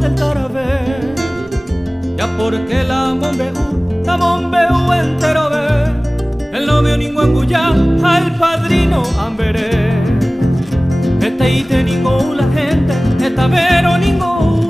del tarabé. Ya porque la mombeu, la mombeu entero ve El novio ningún bulla, al padrino amberé. Este ite ningún la gente, esta vero ningún.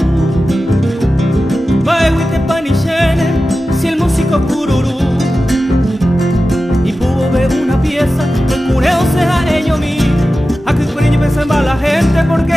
Baewite panichene, si el músico cururú. Y pudo ver una pieza el cureo sea ello mí a que por ello pensaba la gente porque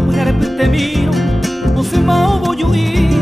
Namo punya repete miro, no se mao boyui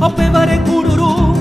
Aupe bare kururu,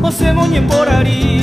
o se moñen borari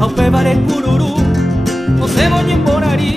Aupe bare kururu, o se moñen borari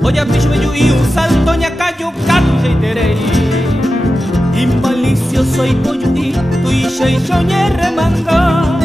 Oya pichu y un salto ñacayo canje terei. Impalicio soy coyuí, tu isha y soñé remanga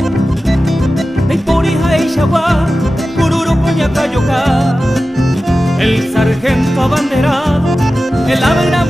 Ei porija e xaguá, kururu coñacayo ca El sargento abanderado, el ave gran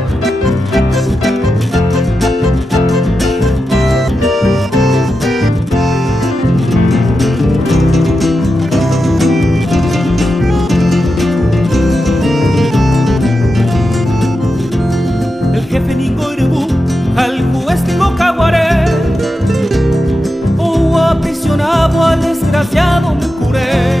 desgraciado me curé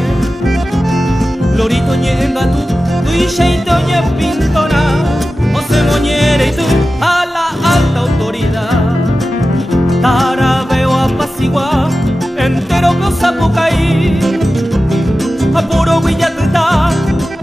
Lorito ñen batu, tu ixeito ñen pintora O se moñere y tu a la alta autoridad. Tara veo entero cosa poca y. Apuro huillate ta,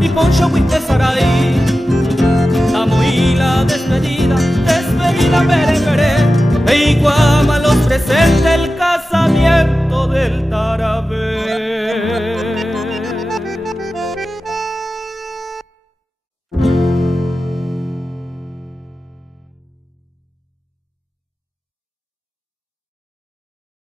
y poncho huiste sarai sarai